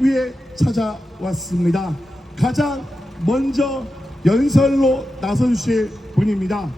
위에 찾아왔습니다. 가장 먼저 연설로 나서주실 분입니다.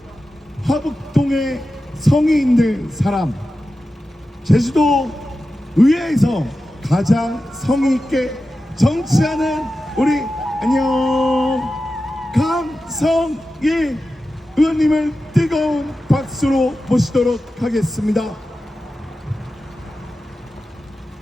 화북동에 성이 있는 사람, 제주도 의회에서 가장 성의 있게 정치하는 우리 안녕 강성일 의원님을 뜨거운 박수로 모시도록 하겠습니다.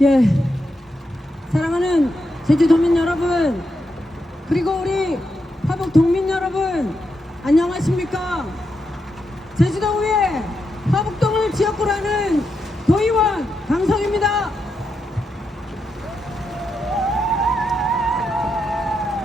예. 사랑하는 제주도민 여러분, 그리고 우리 화북 동민 여러분, 안녕하십니까? 제주도의회 화북동을 지역구로 하는 도의원 강성입니다.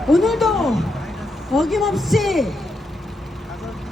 오늘도 어김없이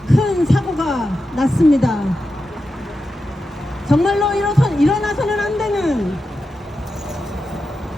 큰 사고가 났습니다. 정말로 일어서, 일어나서는 안 되는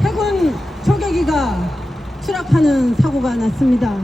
해군 초계기가 추락하는 사고가 났습니다.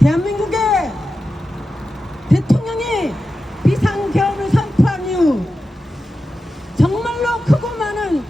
대한민국의 대통령이 비상계엄을 선포한 이후 정말로 크고 많은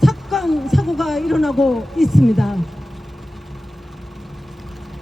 사건, 사고가 일어나고 있습니다.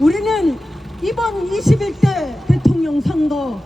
우리는 이번 21대 대통령 선거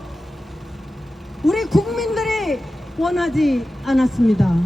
우리 국민들이 원하지 않았습니다.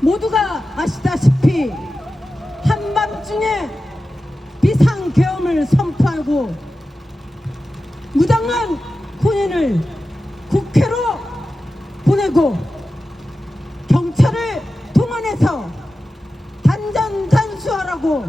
모두가 아시다시피 중에 비상계엄을 선포하고 무장한 군인을 국회로 보내고 경찰을 동원해서 단전단수하라고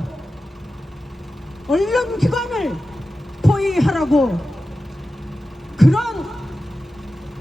언론기관을 포위하라고 그런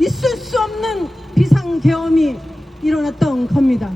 있을 수 없는 비상계엄이 일어났던 겁니다.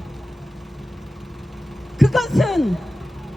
그것은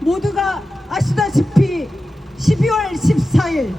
모두가 아시다시피 12월 14일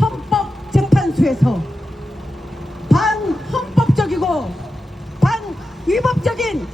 헌법재판소에서 반헌법적이고 반위법적인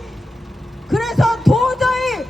그래서 도저히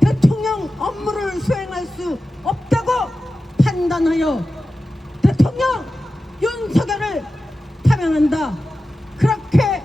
대통령 업무를 수행할 수 없다고 판단하여 대통령 윤석열을 파면한다. 그렇게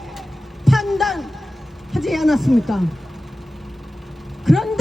판단하지 않았습니까? 그런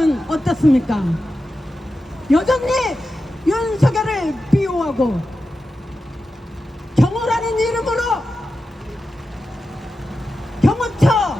여당은 어떻습니까? 여전히 윤석열을 비호하고 경호라는 이름으로 경호처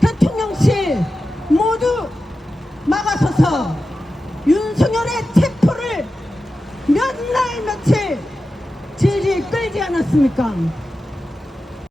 대통령실 모두 막아서서 윤석열의 체포를 몇 날 며칠 질질 끌지 않았습니까?